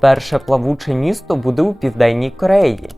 Перше плавуче місто буде у Південній Кореї.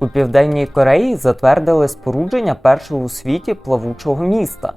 У Південній Кореї затвердили спорудження першого у світі плавучого міста.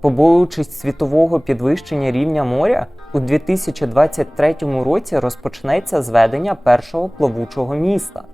Побоюючись світового підвищення рівня моря, у 2023 році розпочнеться зведення першого плавучого міста.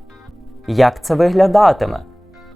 Як це виглядатиме?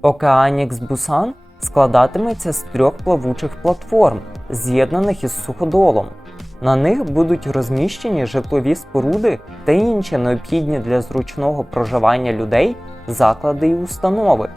Океанікс Бусан складатиметься з трьох плавучих платформ, з'єднаних із суходолом. На них будуть розміщені житлові споруди та інші необхідні для зручного проживання людей заклади і установи.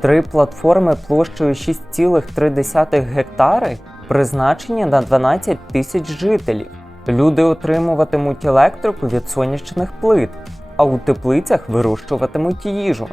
Три платформи площею 6,3 гектари призначені на 12 тисяч жителів. Люди отримуватимуть електрику від сонячних плит, а у теплицях вирощуватимуть їжу.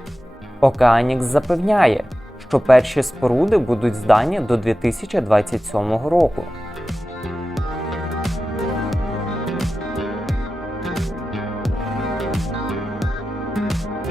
Океанікс запевняє, що перші споруди будуть здані до 2027 року.